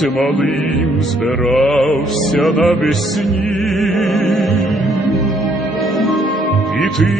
колись малим збирався навесні, і ти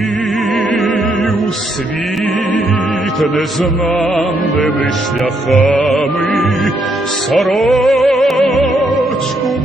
у світ незнаними шляхами сорочку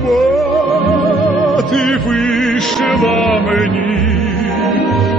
мати вишила мені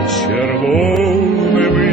червоними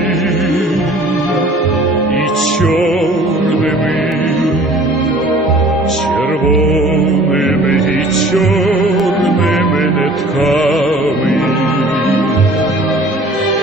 і чорними, червоними і чорними нитками.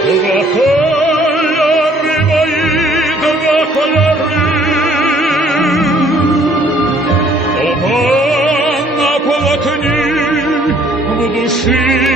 Два кольори мої, два кольори, Оба на полотні в душі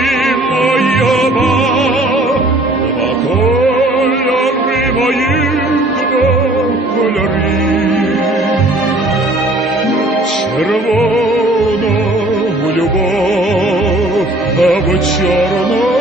любов, а в чорному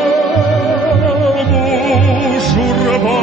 журба.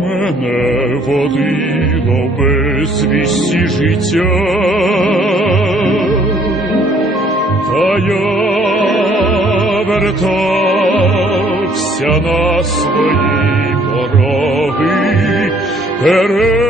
Мене водило без вісті життя, та я вертався на свої пороги, переплались,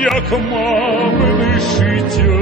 як мамини життя,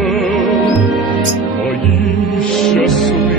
мої щасливі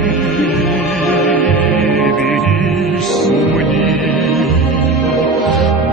сумні,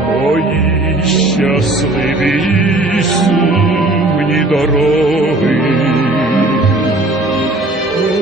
мої щасливі сумні дороги.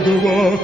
Два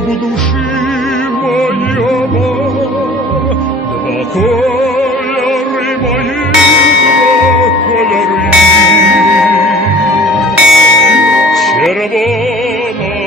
в душі мої оба, два кольори мої, два кольори. Червоному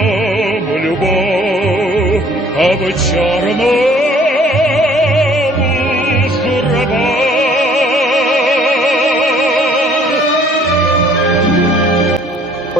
любов, а в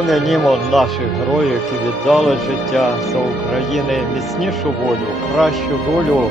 Пом'янімо наших героїв, які віддали життя за України, міцнішу волю, кращу долю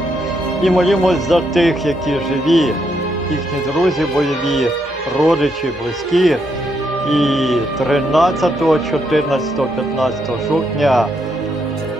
і молімось за тих, які живі, їхні друзі бойові, родичі, близькі. І 13, 14, 15 жовтня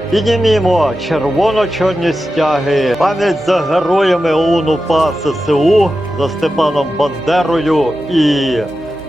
піднімімо червоно-чорні стяги, пам'ять за героями ОУН УПА ССУ, за Степаном Бандерою і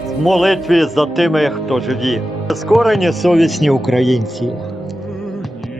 в молитві за тими, хто живі. Скорені совісні українці.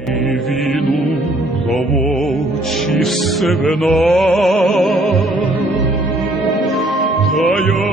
І віну ловочі семена, та я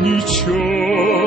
нічого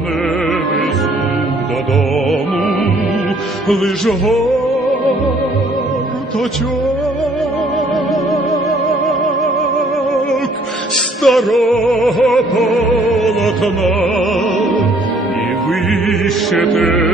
не везу додому, лиш горточок старого полотна вишите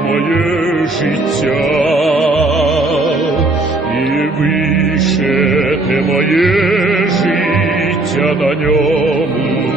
моє життя, і вишите моє життя на ньому.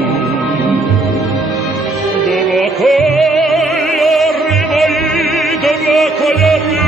Два кольори мої, два кольори,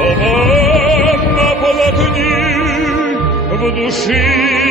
Оба на полотні, в душі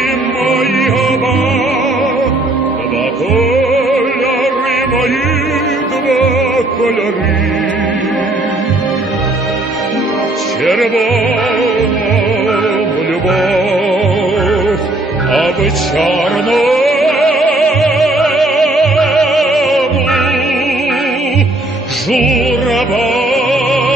Червону любов, а в чорному журба.